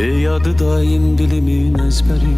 Ey adı daim dilimin ezberi.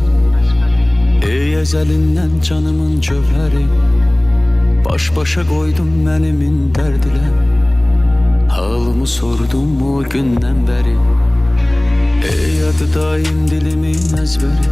Ey ezelinden canımın cövheri Baş başa koydum benimin derdile Halımı sordum o günden beri. Ey adı daim dilimin ezberi.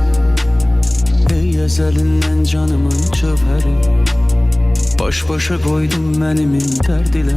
Ey ezelinden canımın cövheri Baş başa koydum benimin derdile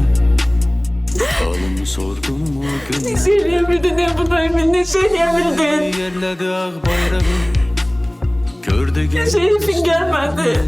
Halımı sordum o günden Söyleyemedin ya bunu Emin ne söyleyemedin? Yerledi ağ bayrağı Gördü gel Şerifin gelmedi.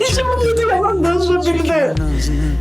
Hiç umutlu yalandan söyledi. nazını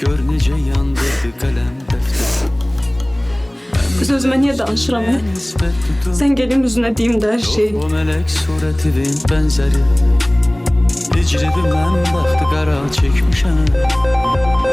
Gör necə yandırdı kalem defter Sözüme niye? Nispet tutum Sen gelin yüzüne diyeyim de her şeyi. O melek suretinin benzeri Hicribi mən baxtı qara çəkmişəm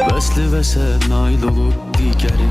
Vəsli və sən nail olub digəri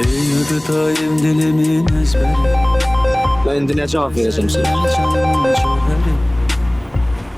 Ey adı daim dilimin əzbəri cevap vereceğim sana? Canımın cövhəri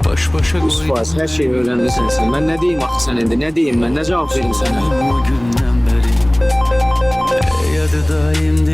Baş başa Faz her şeyi öğrenmişsin sen. Ben ne diyeyim akı sen indi? Ne diyeyim ben? Ne cevap vereyim sana? O gündən bəri Ey adı daim dilimin əzbəri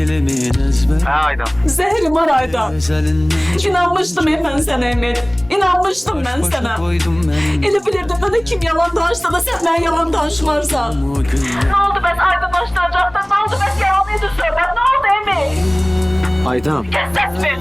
Zehrim var Aydan. İnanmıştım hep ben sana Emir. İnanmıştım ben sana. koydum Ele bilirdim bana kim yalan danışsa da sen ben yalan danışmarsan. Ne oldu ben aydınlaştıracaktım? Ne oldu ben yalanıydı söyler? Ne oldu Emir? Aydan. Kes ses ver.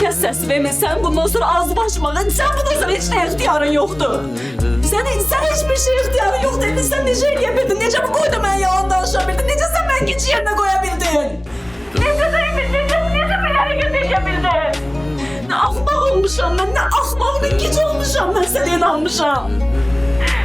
Kes ses verme. Sen bundan sonra ağzı başıma. Sen bundan sonra hiç ne ihtiyarın yoktu. Sen, sen hiçbir şey ihtiyarın yok dedin. Sen ne şey yapabildin? Nece mi koydun ben yalan danışabildin? Nece sen ben güç yerine koyabildin? İnanmışım.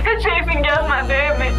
Hiç keyfin gelmedi Emir.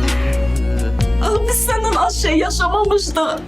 Ah, biz senden az şey yaşamamıştık.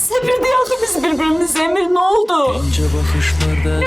Sevirdi yakı biz birbirimizi Emir ne oldu? İnce bakışlarda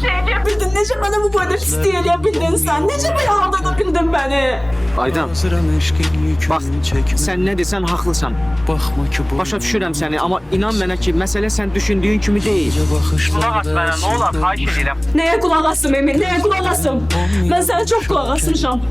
şey edebildin? Nece bana bu boyda pisleyebilebildin sen? Nece beni aldatabildin beni? Aydan. Hazıram eşkin yükünü Bak çekme sen ne desen haklısın. Bakma ki bu Başa düşürəm səni ama inan mənə ki mesele sen düşündüğün kimi değil. İnce bakışlarda Kulak as bana ne olur xahiş edirəm. Neye kulak asım Emir? Neye kulak asım? Ben sana çok kulak asmışım.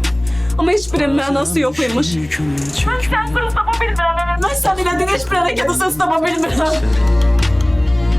Ama hiçbirinin manası yokmuş. Sen bilmirəm Emir. Ben sen dilediğin hiçbir hareketi söz bilmirəm.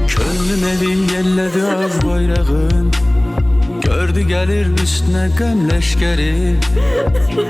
Könlüm evin yellədi ağ bayrağın Gördü gəlir üstünə qəm ləşkəri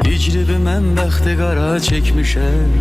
Hicribi mən bəxti qara çəkmişəm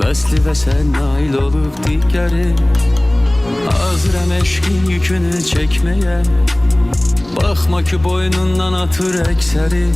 Vəsli və sən nail olub digəri Hazıram eşkin yükünü çəkməyə Baxma ki boynundan atır əksəri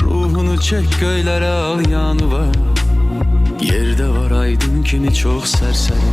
Ruhunu çək göylərə al yanı var. Yerdə var aydın kimi çox sərsəri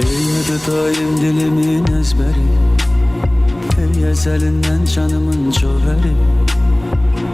Ey adı daim dilimin ezberi. Ey ezelinden canımın cövheri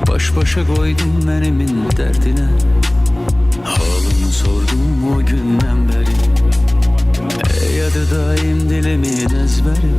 Baş başa koydum benimin derdine. Halımı sordum o günden beri. Ey adı daim dilimin ezberi.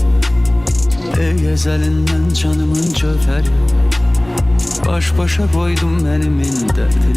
Ey ezelinden canımın cövheri Baş başa koydum benimin derdine